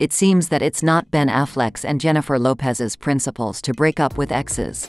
It seems that it's not Ben Affleck's and Jennifer Lopez's principles to break up with exes.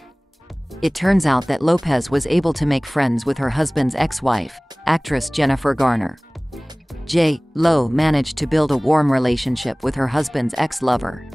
It turns out that Lopez was able to make friends with her husband's ex-wife, actress Jennifer Garner. J. Lo managed to build a warm relationship with her husband's ex-lover.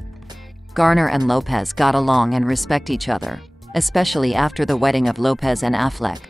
Garner and Lopez got along and respect each other, especially after the wedding of Lopez and Affleck.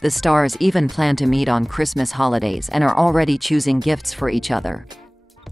The stars even plan to meet on Christmas holidays and are already choosing gifts for each other.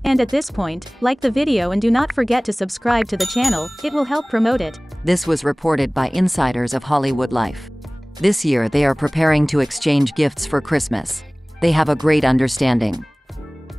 And at this point, like the video and do not forget to subscribe to the channel, it will help promote it. This was reported by insiders of Hollywood Life. This year they are preparing to exchange gifts for Christmas. They have a great understanding.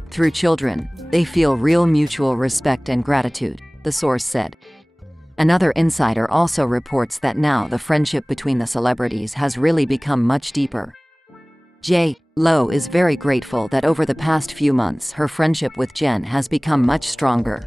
Through children, they feel real mutual respect and gratitude, the source said. Another insider also reports that now the friendship between the celebrities has really become much deeper. J. Lo is very grateful that over the past few months her friendship with Jen has become much stronger.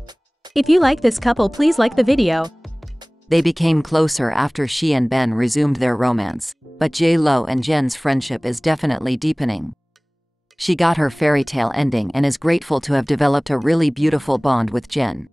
If you like this couple please like the video. They became closer after she and Ben resumed their romance, but J. Lo and Jen's friendship is definitely deepening. She got her fairy tale ending and is grateful to have developed a really beautiful bond with Jen.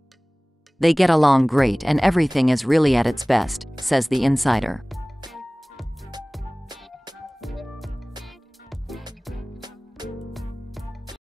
They get along great and everything is really at its best, says the insider.